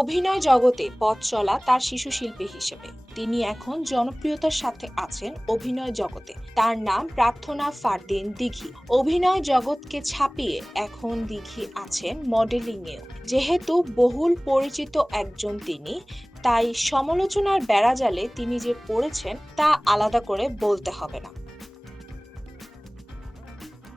অভিনয় জগতে পথ চলা তার শিশু শিল্পী হিসেবে। তিনি এখন জনপ্রিয়তার সাথে আছেন অভিনয় জগতে। তার নাম প্রার্থনা ফারদিন দিঘি। অভিনয় জগৎকে ছাপিয়ে এখন দিঘি আছেন মডেলিংয়েও। যেহেতু বহুল পরিচিত একজন তিনি, তাই সমালোচনার বেড়াজালে তিনি যে পড়েছেন তা আলাদা করে বলতে হবে না।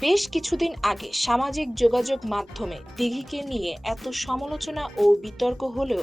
বেশ কিছুদিন আগে সামাজিক যোগাযোগ মাধ্যমে দিঘিকে নিয়ে এত সমালোচনা ও বিতর্ক হলেও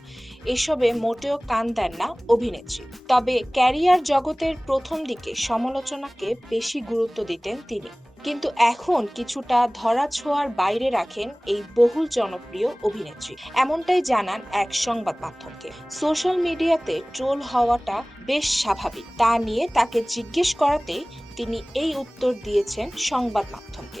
এসবে মোটেও কান দেন না অভিনেত্রী। তবে ক্যারিয়ার জগতের প্রথম দিকে সমালোচনাকে বেশি গুরুত্ব দিতেন তিনি। কিন্তু এখন কিছুটা ধরা ছোঁয়ার বাইরে রাখেন এই বহুল জনপ্রিয় অভিনেত্রী। এমনটাই জানান এক সংবাদ মাধ্যমকে। সোশ্যাল মিডিয়াতে ট্রোল হওয়াটা বেশ স্বাভাবিক। তা নিয়ে তাকে জিজ্ঞেস করাতে তিনি এই উত্তর দিয়েছেন সংবাদ মাধ্যমকে।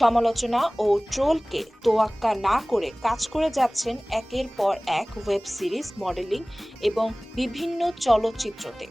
সমালোচনা ও ট্রোলকে তোয়াক্কা না করে কাজ করে যাচ্ছেন একের পর এক ওয়েব সিরিজ মডেলিং এবং বিভিন্ন চলচ্চিত্রতে।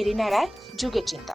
এরিনা রায়, যুগের চিন্তা।